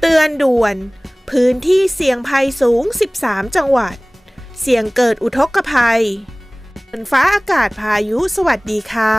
เตือนด่วน พื้นที่เสี่ยงภัยสูง 13 จังหวัด เสี่ยงเกิดอุทกภัยฝนฟ้าอากาศพายุสวัสดีค่ะ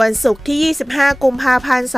วันศุกร์ที่ 25 กุมภาพันธ์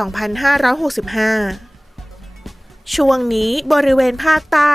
2565 ช่วงนี้บริเวณภาคใต้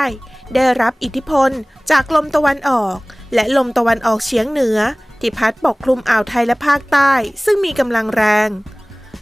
ได้รับอิทธิพลจากลมตะวันออก และลมตะวันออกเฉียงเหนือ ที่พัดปกคลุมอ่าวไทยและภาคใต้ ซึ่งมีกำลังแรง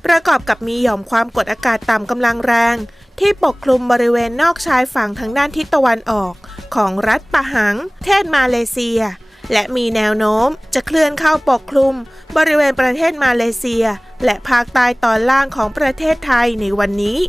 ประกอบกับมีหย่อมความกดอากาศต่ำกำลังแรง ที่ปกคลุมบริเวณนอกชายฝั่งทางด้านทิศตะวันออก ของรัฐปะหังประเทศมาเลเซีย และมีแนวโน้มจะเคลื่อนเข้าปกคลุม บริเวณประเทศมาเลเซีย และภาคใต้ตอนล่างของประเทศไทยในวันนี้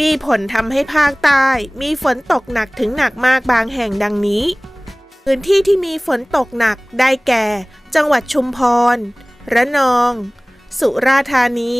มีผลทำให้ภาคใต้ มีฝนตกหนักถึงหนักมากบางแห่งดังนี้ พื้นที่ที่มีฝนตกหนักได้แก่ จังหวัดชุมพร ระนอง สุราษฎร์ธานี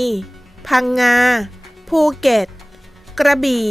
พังงา ภูเก็ต กระบี่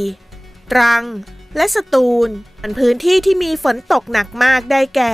ตรัง และสตูลอันพื้นที่ที่มีฝนตกหนักมากได้แก่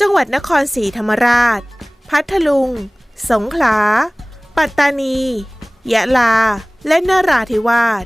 จังหวัดนครศรีธรรมราช พัทลุง สงขลา ปัตตานี ยะลา และนราธิวาส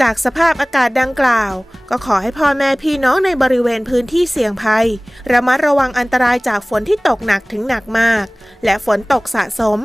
จากสภาพอากาศดังกล่าว ก็ขอให้พ่อแม่พี่น้องในบริเวณพื้นที่เสี่ยงภัย ระมัดระวังอันตรายจากฝนที่ตกหนักถึงหนักมาก และฝนตกสะสม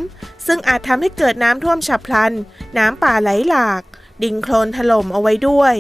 ซึ่งอาจทำให้เกิดน้ำท่วมฉับพลัน น้ำป่าไหลหลาก ดินโคลนถล่มเอาไว้ด้วย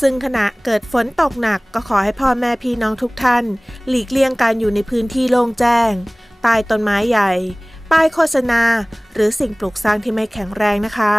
ซึ่งขณะเกิดฝนตกหนักก็ขอให้พ่อแม่พี่น้องทุกท่าน หลีกเลี่ยงการอยู่ในพื้นที่โล่งแจ้งใต้ต้นไม้ใหญ่ ป้ายโฆษณา หรือสิ่งปลูกสร้างที่ไม่แข็งแรงนะคะ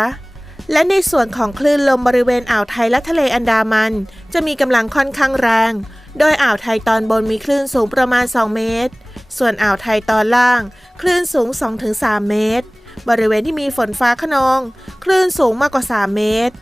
และในส่วนของคลื่นลมบริเวณอ่าวไทยและทะเลอันดามัน จะมีกำลังค่อนข้างแรง โดยอ่าวไทยตอนบนมีคลื่นสูงประมาณ 2 เมตร ส่วนอ่าวไทยตอนล่าง คลื่นสูง 2-3 เมตร บริเวณที่มีฝนฟ้าขนอง คลื่นสูงมากกว่า 3 เมตร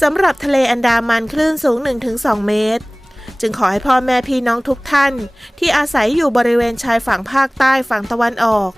สำหรับทะเลอันดามันคลื่นสูง 1-2 เมตร จึงขอให้พ่อแม่พี่น้องทุกท่าน ที่อาศัยอยู่บริเวณชายฝั่งภาคใต้ฝั่งตะวันออก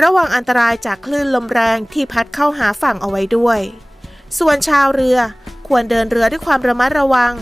ระวังอันตรายจากคลื่นลมแรงที่พัดเข้าหาฝั่งเอาไว้ด้วย ส่วนชาวเรือ ควรเดินเรือด้วยความระมัดระวัง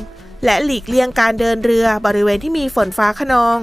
และหลีกเลี่ยงการเดินเรือบริเวณที่มีฝนฟ้าขนอง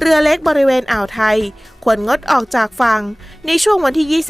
เรือเล็กบริเวณอ่าวไทย ควรงดออกจากฝั่งในช่วงวันที่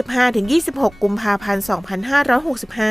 25-26 กุมภาพันธ์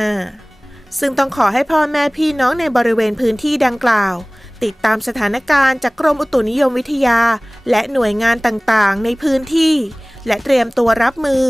2565 ซึ่งต้องขอให้พ่อแม่พี่น้องในบริเวณพื้นที่ดังกล่าว ติดตามสถานการณ์จากกรมอุตุนิยมวิทยา และหน่วยงานต่างๆ ในพื้นที่ และเตรียมตัวรับมือ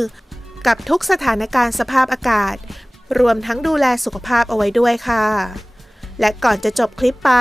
กับทุกสถานการณ์สภาพอากาศ รวมทั้งดูแลสุขภาพเอาไว้ด้วยค่ะ และก่อนจะจบคลิปไป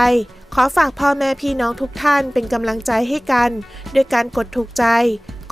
ขอฝากพ่อแม่พี่น้องทุกท่านเป็นกำลังใจให้กัน ด้วยการกดถูกใจ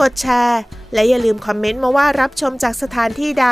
กดแชร์ และอย่าลืมคอมเมนต์มาว่ารับชมจากสถานที่ใด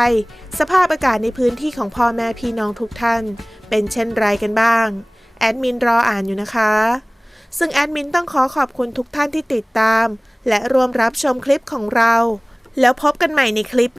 สภาพอากาศในพื้นที่ของพ่อแม่พี่น้องทุกท่าน เป็นเช่นไรกันบ้าง แอดมินรออ่านอยู่นะคะซึ่งแอดมินต้องขอขอบคุณทุกท่านที่ติดตาม และร่วมรับชมคลิปของเรา แล้วพบกันใหม่ในคลิป